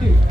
two.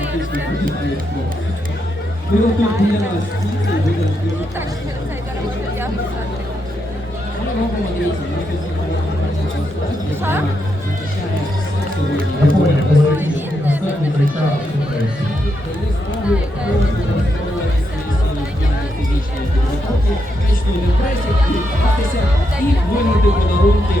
і винити подарунки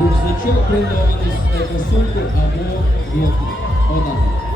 рюкзачок брендований з сумку або вірку. Одна.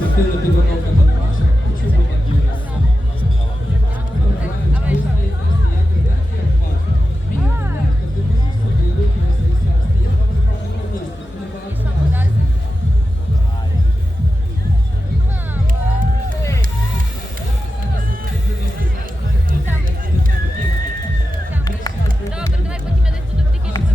Merci. Merci.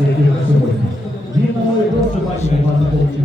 ситуація, які на сьогодні. Він, на мою думку, бачить багато хлопців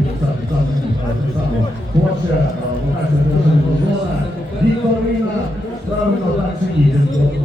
саме хоче, локація положена зона. Вікторина правильно так чи ні.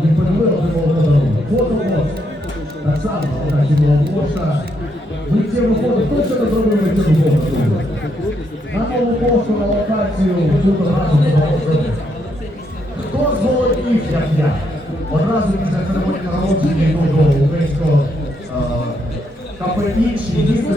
Він подивив отримав подарунок. Фото так само локація була площа. Ми цього ходу точно не зробили цього ходу. На нову пошту на локацію цю разу. Хто з як я? Одразу після церемонії народження йду до українського е, та капельніші, їсти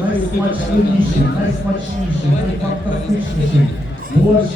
найсмачніші, найсмачніші, найфантастичніші. Борщ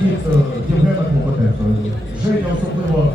від Євгена Кугатенко. Женя особливо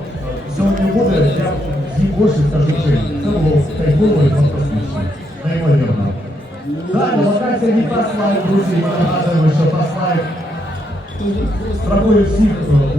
сьогодні буде, я з'їм борщ скажу Жені. Це було тайково і фантастичне. Неймовірно. Далі, локація не паслайв, друзі, ми нагадуємо, що паслайв страхує всіх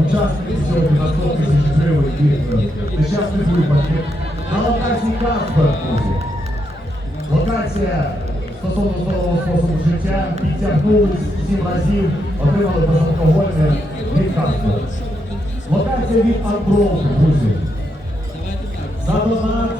учасників сьогодні на 100 тисяч гривень від нещасних випадків. На локації Каспер, друзі. Локація стосовно здорового способу життя підтягнулись сім разів, отримали безалкогольне лікарство. Локація від Андроу, друзі. За донат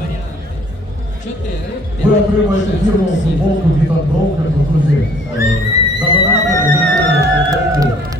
ви отримаєте фірму футболку від Андрону, друзі. За донат ви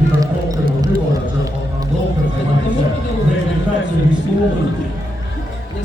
від Андрону отримали, адже Андрону займається реабілітацією військовою.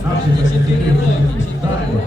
Наші захисники. Дякую.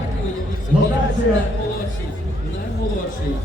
Локація Наймолодший. Наймолодший.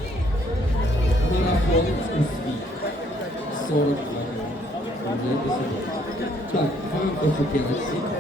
Марафон у світі. 40 років. Так, вам.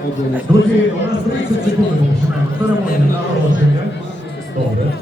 Обов'язково. Друзі, у нас 30 секунд Перемоги на оголошення. Добре.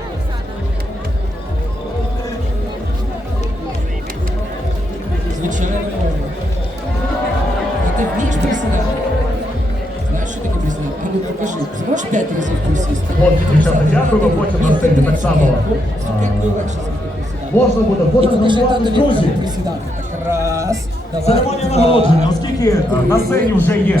Друзі, присідати. Так, раз, церемонія нагородження, оскільки а, на сцені вже є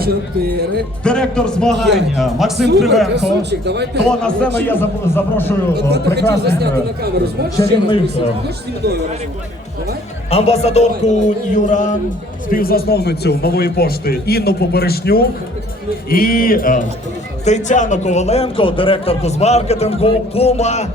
директор змагань Максим Кривенко, то на сцену я запрошую прекрасних раз чарівних? Давай. амбасадорку Ньюран, співзасновницю нової пошти Інну Поперешнюк і е, Тетяну Коваленко, директорку з маркетингу Пума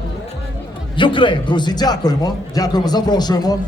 Юкрейн. Друзі, дякуємо. Дякуємо, запрошуємо.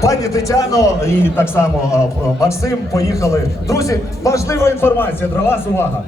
Пані Тетяно і так само Максим поїхали. Друзі, важлива інформація для вас. Увага!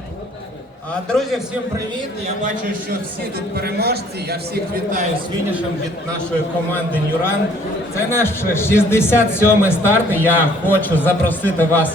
Друзі, всім привіт! Я бачу, що всі тут переможці. Я всіх вітаю з фінішем від нашої команди Нюран. Це наш 67-й старт. Я хочу запросити вас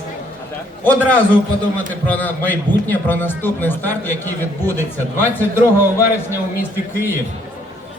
одразу подумати про майбутнє, про наступний старт, який відбудеться 22 вересня у місті Київ.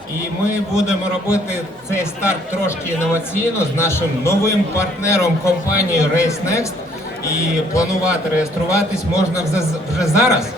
І ми будемо робити цей старт трошки інноваційно з нашим новим партнером компанією Race Next. І планувати реєструватись можна вже зараз.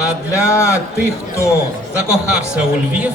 А для тих, хто закохався у Львів,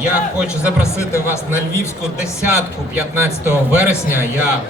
я хочу запросити вас на львівську десятку 15 вересня. Я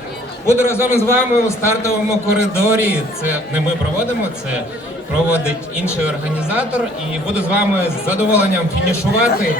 буду разом з вами у стартовому коридорі. Це не ми проводимо, це проводить інший організатор. І буду з вами з задоволенням фінішувати.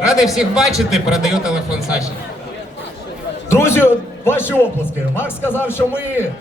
Радий всіх бачити, передаю телефон Саші. Друзі, ваші оплески. Макс сказав, що ми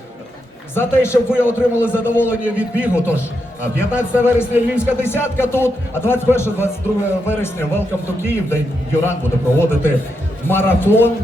за те, щоб ви отримали задоволення від бігу. Тож 15 вересня Львівська десятка тут, а 21-22 вересня Welcome to Київ, де Юран буде проводити марафон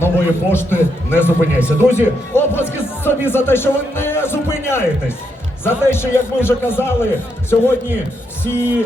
нової пошти. Не зупиняйся. Друзі, оплески собі за те, що ви не зупиняєтесь. За те, що, як ми вже казали, сьогодні всі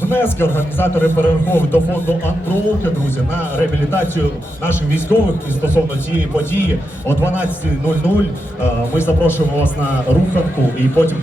Внески організатори перераховують до фонду Unbroken, друзі, на реабілітацію наших військових і стосовно цієї події о 12.00 е, ми запрошуємо вас на руханку і потім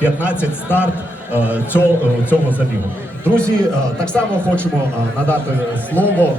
12.15 старт е, цього, е, цього забігу. Друзі, так само хочемо надати слово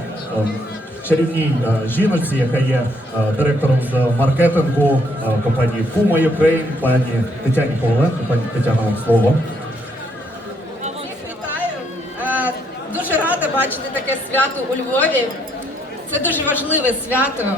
чарівній е, жіночці, яка є е, директором з маркетингу е, компанії Puma Ukraine, пані Тетяні Коваленко. Пані Тетяна, вам слово. Дуже рада бачити таке свято у Львові. Це дуже важливе свято.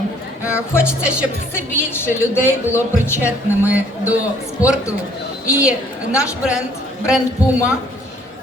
Хочеться, щоб все більше людей було причетними до спорту. І наш бренд, бренд Puma,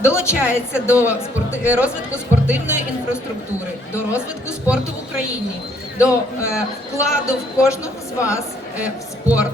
долучається до спорти- розвитку спортивної інфраструктури, до розвитку спорту в Україні, до е, вкладу в кожного з вас е, в спорт.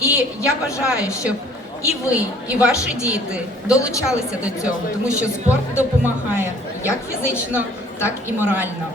І я бажаю, щоб і ви, і ваші діти долучалися до цього, тому що спорт допомагає як фізично, так і морально.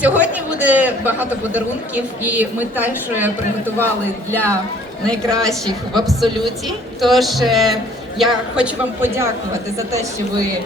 Сьогодні буде багато подарунків, і ми теж е, приготували для найкращих в абсолюті. Тож е, я хочу вам подякувати за те, що ви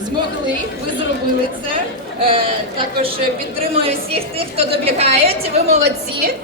змогли, ви зробили це. Е, Також підтримую всіх тих, хто добігають. Ви молодці.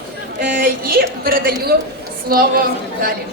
Е, І передаю слово далі.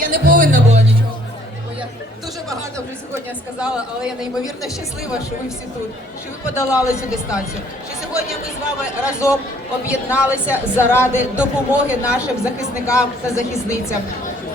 Я не повинна була нічого. Бо я дуже багато вже сьогодні сказала, але я неймовірно щаслива, що ви всі тут, що ви подолали цю дистанцію. Що сьогодні ми з вами разом об'єдналися заради допомоги нашим захисникам та захисницям,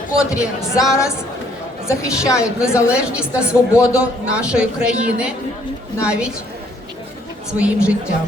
котрі зараз захищають незалежність та свободу нашої країни навіть своїм життям.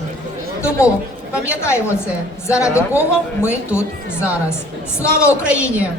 Тому пам'ятаємо це, заради кого ми тут зараз. Слава Україні!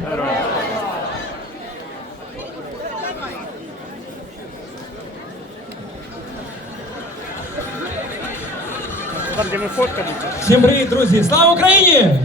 Всім привіт, друзі! Слава Україні!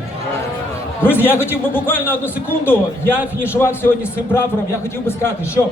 Друзі, я хотів би буквально одну секунду. Я фінішував сьогодні з цим прапором. Я хотів би сказати, що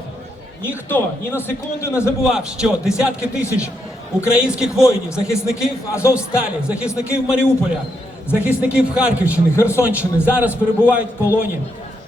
ніхто ні на секунду не забував, що десятки тисяч українських воїнів, захисників Азовсталі, захисників Маріуполя, захисників Харківщини, Херсонщини зараз перебувають в полоні.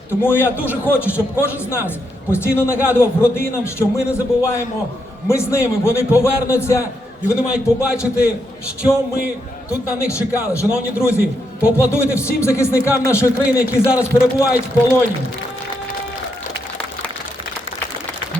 Тому я дуже хочу, щоб кожен з нас постійно нагадував родинам, що ми не забуваємо, ми з ними, вони повернуться і вони мають побачити, що ми тут на них чекали. Шановні друзі, поаплодуйте всім захисникам нашої країни, які зараз перебувають в полоні.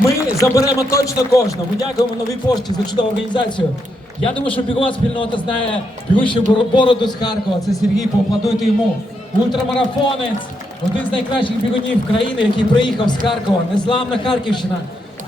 Ми заберемо точно кожного. Ми дякуємо новій пошті за чудову організацію. Я думаю, що бігова спільнота знає бігущу Бор- бороду з Харкова. Це Сергій, поаплодуйте йому. Ультрамарафонець, один з найкращих бігунів країни, який приїхав з Харкова, незламна Харківщина,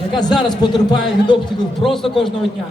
яка зараз потерпає від обстрілів просто кожного дня.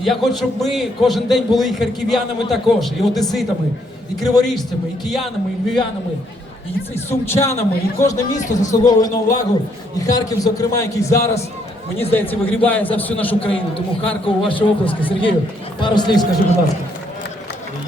Я хочу, щоб ми кожен день були і харків'янами також, і одеситами, і криворіжцями, і киянами, і львів'янами, і і сумчанами, і кожне місто заслуговує на увагу. І Харків, зокрема, який зараз, мені здається, вигрібає за всю нашу країну. Тому Харкову ваші оплески. Сергію, пару слів скажи, будь ласка.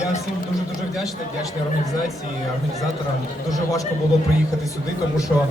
Я всім дуже дуже вдячний, вдячний організації, організаторам. Дуже важко було приїхати сюди, тому що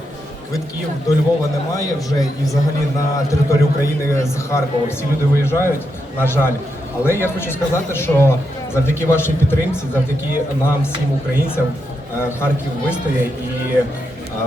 квитків до Львова немає вже і взагалі на територію України з Харкова. Всі люди виїжджають, на жаль. Але я хочу сказати, що завдяки вашій підтримці, завдяки нам, всім українцям, е, Харків вистоє і е,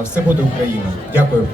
все буде Україна. Дякую.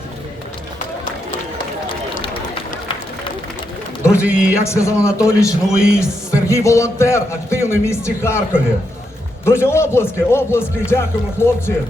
Друзі, як сказав Анатолійович, ну і Сергій волонтер, активний в місті Харкові. Друзі, оплески, оплески, дякуємо, хлопці.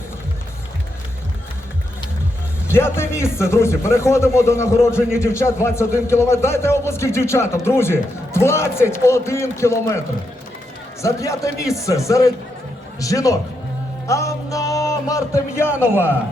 П'яте місце, друзі. Переходимо до нагородження дівчат 21 кілометр. Дайте оплески дівчатам, друзі. 21 кілометр. За п'яте місце серед жінок. Анна Мартем'янова.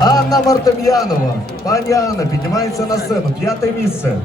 Анна Мартем'янова. Пані Анна піднімається на сцену. П'яте місце.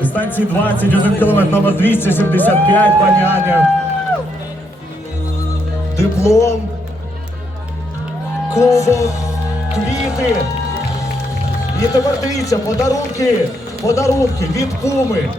Дистанції 21 км, номер 275, пані Аня. Диплом. Кубок, квіти. І тепер дивіться, подарунки, подарунки від Пуми.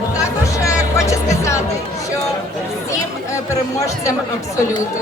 Також е, хочу сказати, що всім е, переможцям абсолюту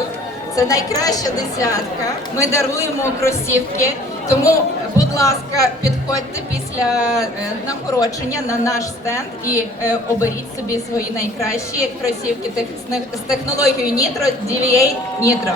це найкраща десятка. Ми даруємо кросівки. Тому, будь ласка, підходьте після е, нагородження на наш стенд і е, оберіть собі свої найкращі кросівки з технологією Nitro DVA Nitro.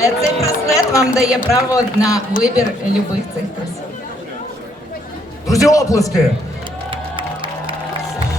Цей браслет вам дає право на вибір любих цих кросівок. Друзі, оплески!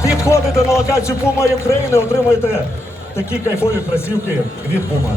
Підходите на локацію Puma України, отримуєте такі кайфові кросівки від Puma.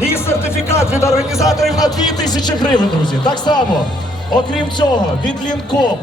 І сертифікат від організаторів на 2000 гривень, друзі. Так само, окрім цього, від Лінком,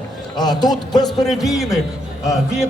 тут безперебійник, від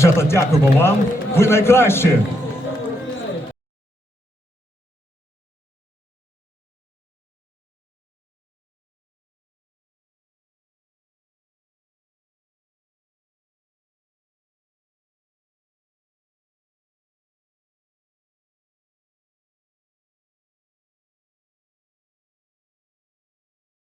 Дівчата, дякуємо вам. Ви найкращі.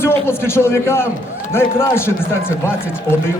Друзі, оплески чоловікам. Найкраща дистанція 21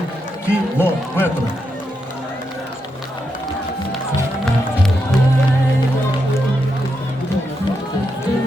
кілометр.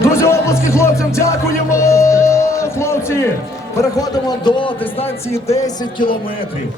Друзі, оплески хлопцям, дякуємо! Хлопці! Переходимо до дистанції 10 кілометрів.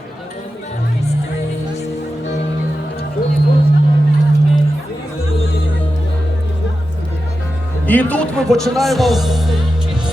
І тут ми починаємо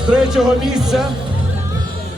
третього місця.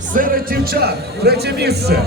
Серед дівчат. Третє місце.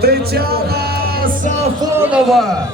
Тетяна Сафонова.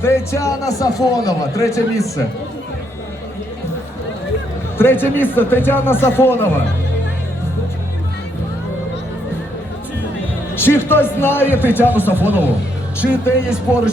Тетяна Сафонова. Третє місце. Третє місце Тетяна Сафонова. Чи хтось знає Тетяну Сафонову? Чи де є поруч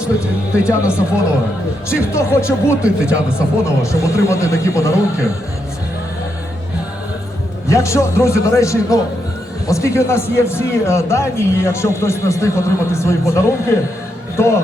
Тетяна Сафонова? Чи хто хоче бути Тетяна Сафонова, щоб отримати такі подарунки? Якщо, друзі, до речі, ну, оскільки у нас є всі е, дані, і якщо хтось не встиг отримати свої подарунки, то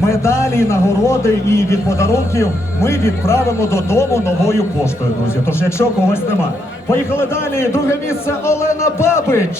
медалі, нагороди і від подарунків ми відправимо додому новою поштою, друзі. Тож, якщо когось нема. Поїхали далі. Друге місце Олена Бабич.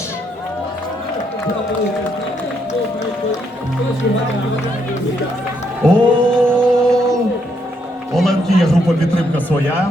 О, Оленки є група підтримка своя.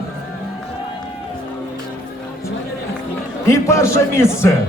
І перше місце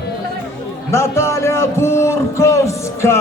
Наталя Бурковська.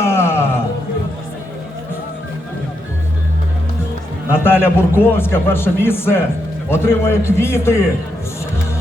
Наталя Бурковська, перше місце, отримує квіти,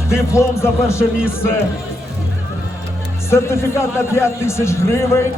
диплом за перше місце, сертифікат на 5 тисяч гривень.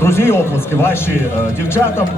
Друзі, оплески ваші е, дівчатам.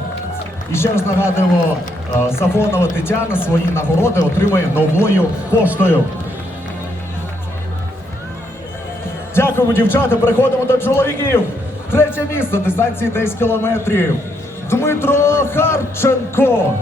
І ще раз нагадуємо, е, Сафонова Тетяна свої нагороди отримує новою поштою. Дякуємо, дівчата. Переходимо до чоловіків. Третє місце дистанції 10 кілометрів. Дмитро Харченко.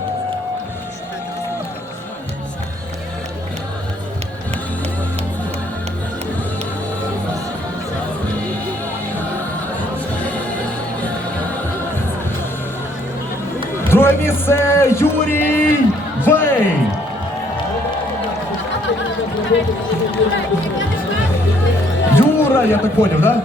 Юра, я так понял, да?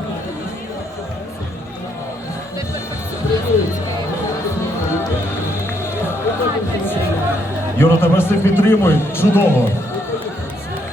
Юра, тебе всі підтримують. Чудово.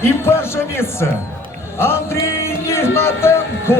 І перше місце. Андрій Ігнатенко.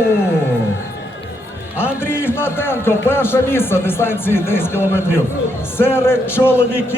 Андрій Ігнатенко, перше місце дистанції 10 кілометрів. Серед чоловіків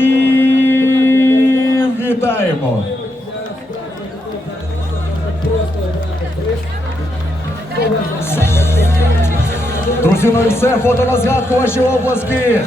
вітаємо. Друзі, ну і все, фото на згадку ваші обласки.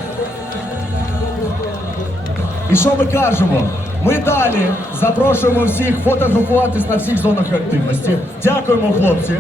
І що ми кажемо? Ми далі запрошуємо всіх фотографуватись на всіх зонах активності. Дякуємо, хлопці.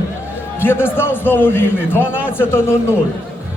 П'єдестал знову вільний, 12.00.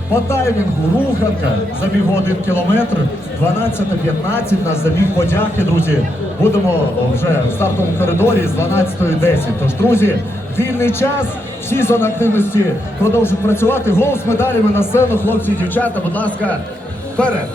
По таймінгу руханка забіг один кілометр, 12.15 нас забіг подяки, друзі. Будемо вже в стартовому коридорі з 12.10. Тож, друзі, вільний час, всі зони активності продовжують працювати. Гол з медалями на сцену, хлопці і дівчата, будь ласка, вперед!